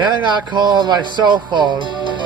Then I got a call on my cell phone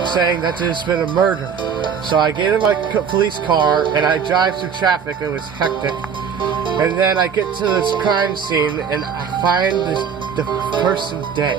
saying that there's been a murder. So I get in my police car and I drive through traffic. It was hectic. And then I get to this crime scene and I find this, the person dead.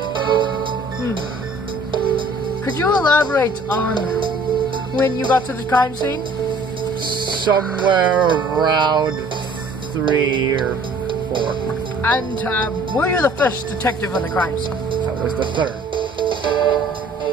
Hmm. Could you elaborate on when you got to the crime scene? Somewhere around three or four. And um, were you the first detective on the crime scene? That was the third.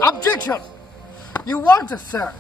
Objection! You want a third.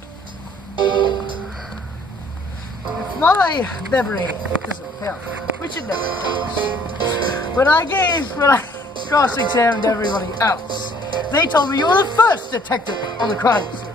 If my memory doesn't fail, which it never does, when I gave, when I cross-examined everybody else, they told me you were the first detective on the crime scene.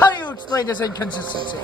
How do you explain this inconsistency?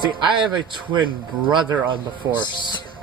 See, I have a twin brother on the force.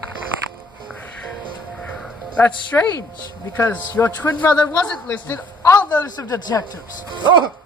That's strange, because your twin brother wasn't listed on the list of detectives. Oh!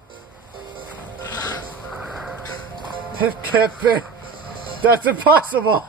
It can't be. That's impossible.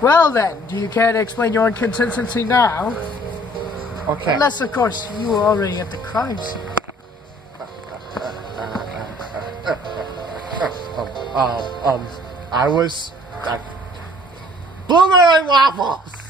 Well then, do you care to explain your inconsistency now? Okay. Unless, of course, you were already at the crime scene. Um, um, I was. I, Blueberry waffles!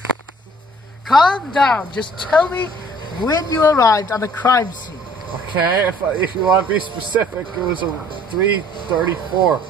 Calm down. Just tell me when you arrived on the crime scene. Okay, if, if you want to be specific, it was a 334.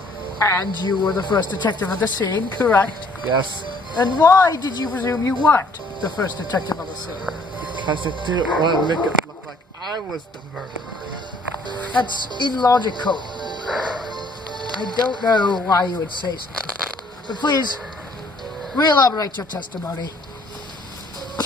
And you were the first detective at the scene, correct? Yes. And why did you presume you weren't the first detective on the scene? Because I didn't want to make it look like I was the murderer. That's illogical. I don't know why you would say so. But please, re-elaborate your testimony.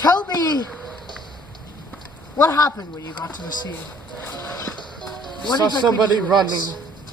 Tell me what happened when you got to the scene. What saw somebody running.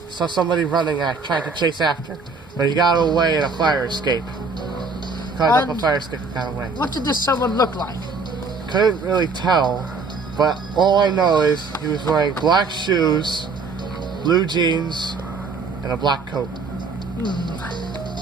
Saw somebody running. Uh, I tried to chase after, but he got away in a fire escape. Climbed up a fire escape and got away. What did this someone look like? Couldn't really tell, but all I know is he was wearing black shoes, blue jeans, and a black coat. Hmm.